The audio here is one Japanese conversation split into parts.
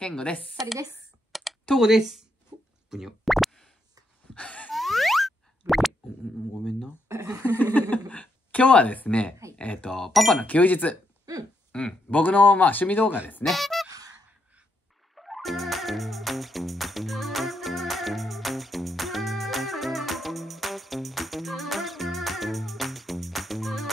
健吾ですさりです。とうです。ぶにょ。ごめんな。今日はですね、はいえっ、とパパの休日うん。うん僕のまあ趣味動画ですね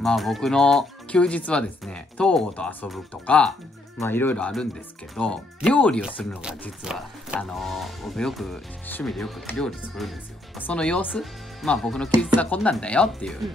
まあ僕の休日はですね東郷と遊ぶとかまあいろいろあるんですけど料理をするのが実はあのー僕よく趣味でよく料理作るんですよ。その様子まあ僕の休日はこんなんだよっていううんうん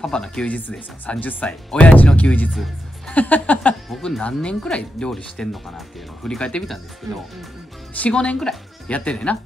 パパの休日ですよ。30歳。親父の休日。僕何年くらい料理してんのかなっていうのを振り返ってみたんですけうん。ど、うんうん。45年くらいやってんねんな。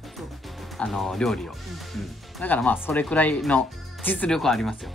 あの料理を、うん、だからまあそれくらいの実力はありますよ。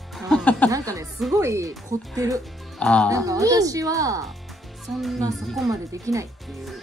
うんなんかねすごい凝ってる。なんああ、か私はそんなそこまでできないっていうのに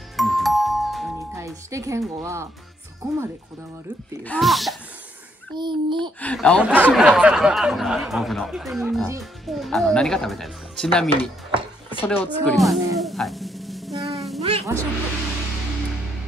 対して健吾はそこまでこだわるっていう。いいね。あ本当趣味なんですか僕のあの何が食べたいですか？ちなみに。それを作ります、はねはい。和食。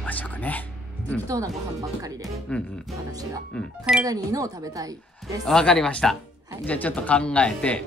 和食ね。うん。適当なご飯ばっかりでうん私が。うんうん。体にいいのを食べたいです。わかりました。はい。じゃあちょっと考えて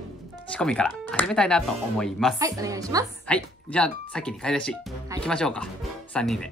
仕込みから始めたいなと思います。はいお願いします。はい、じゃあ先に買い出しはい。行きましょうか、三人で。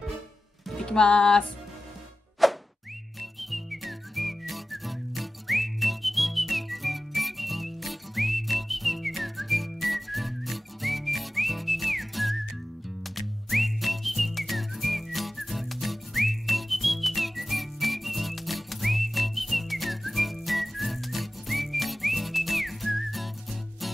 行ってきます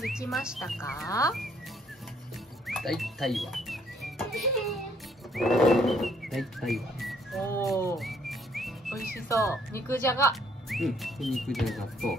できましたか？大体は。大体は。おお、美味しそう。肉じゃが。うん。肉じゃがと、う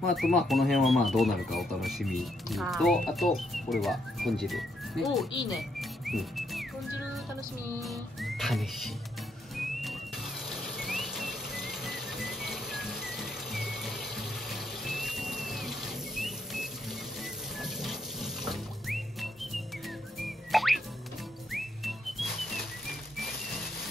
まあ、あとまあこの辺はまあどうなるかお楽しみと、はあとこれは豚汁。ねん。おお、いいね。うん。豚汁楽しみ。試し。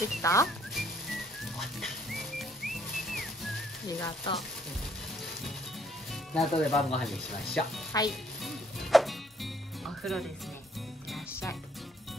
できた？ありがとう。後で晩ご飯にしましょう。はい。お風呂ですね。いらっしゃい。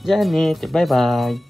じゃあねーってバイバイ。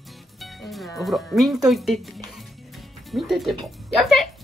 お風呂うん見んといてって。見てても。やめて。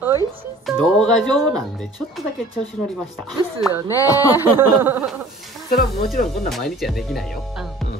美味しそう動画上なんでちょっとだけ調子乗りました。ですよね。それはもちろんこんなん毎日はできないよ。うん。うん。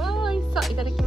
あー美味しそう。いただき。